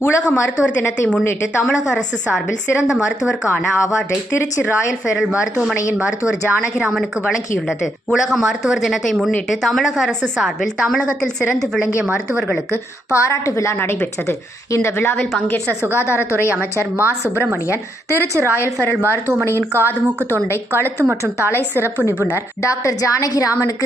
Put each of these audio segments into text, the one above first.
உலக மருத்துவர் தினத்தை முன்னிட்டு தமிழக அரசு சார்பில் சிறந்த மருத்துவருக்கான அவார்டை திருச்சி ராயல் ஃபெரல் மருத்துவமனையின் மருத்துவர் ஜானகிராமனுக்கு வழங்கியுள்ளது. உலக மருத்துவர் தினத்தை முன்னிட்டு தமிழக அரசு சார்பில் தமிழகத்தில் சிறந்து விளங்கிய மருத்துவர்களுக்கு பாராட்டு விழா நடைபெற்றது. இந்த விழாவில் பங்கேற்ற சுகாதாரத்துறை அமைச்சர் மா. சுப்பிரமணியன் திருச்சி ராயல் ஃபெரல் மருத்துவமனையின் காதுமூக்கு தொண்டை கழுத்து மற்றும் தலை சிறப்பு நிபுணர் டாக்டர் ஜானகிராமனுக்கு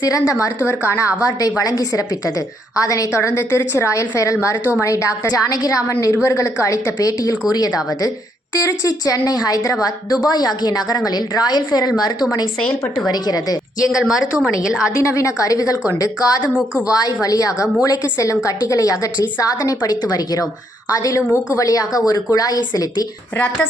சிறந்த மருத்துவருக்கான அவார்டை வழங்கி சிறப்பித்தது. அதனைத் தொடர்ந்து திருச்சி ராயல் ஃபெரல் மருத்துவமனை டாக்டர் ஜானகிராமன் நிருபர்களுக்கு அளித்த பேட்டியில் கூறியதாவது திருச்சி சென்னை ஹைதராபாத் துபாய் ஆகிய நகரங்களில் ராயல் ஃபெரல் மருத்துவமனை செயல்பட்டு வருகிறது. எங்கள் மருத்துவமனையில் அதிநவீன கருவிகள் கொண்டு காது மூக்கு வாய் வழியாக மூளைக்கு செல்லும் கட்டிகளை அகற்றி சாதனை படித்து வருகிறோம். அதிலும் மூக்கு வழியாக ஒரு குழாயை செலுத்தி இரத்த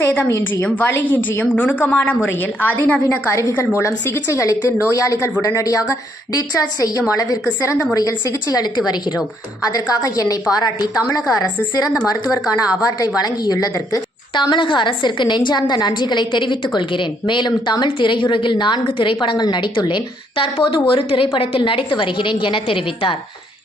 சேதம் இன்றியும் வலி இன்றியும் நுணுக்கமான முறையில் அதிநவீன கருவிகள் மூலம் சிகிச்சை அளித்து நோயாளிகள் உடனடியாக டிஸ்சார்ஜ் செய்யும் அளவிற்கு சிறந்த முறையில் சிகிச்சை அளித்து வருகிறோம். அதற்காக என்னை பாராட்டி தமிழக அரசு சிறந்த மருத்துவருக்கான அவார்டை வழங்கியுள்ளதற்கு தமிழக அரசிற்கு நெஞ்சார்ந்த நன்றிகளை தெரிவித்துக் கொள்கிறேன். மேலும் தமிழ் திரையுலகில் நான்கு திரைப்படங்கள் நடித்துள்ளேன். தற்போது ஒரு திரைப்படத்தில் நடித்து வருகிறேன் என தெரிவித்தார்.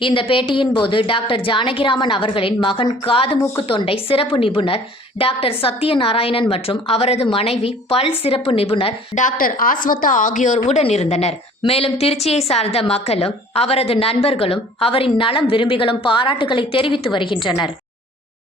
இந்த பேட்டியின் போது டாக்டர் ஜானகிராமன் அவர்களின் மகன் காது மூக்கு தொண்டை சிறப்பு நிபுணர் டாக்டர் சத்யநாராயணன் மற்றும் அவரது மனைவி பல் சிறப்பு நிபுணர் டாக்டர் ஆஸ்வதா ஆகியோர் உடனிருந்தனர் மேலும் திருச்சியை சார்ந்த மக்களும் அவரது நண்பர்களும் அவரின் நலம் விரும்பிகளும் பாராட்டுகளை தெரிவித்து வருகின்றனர்.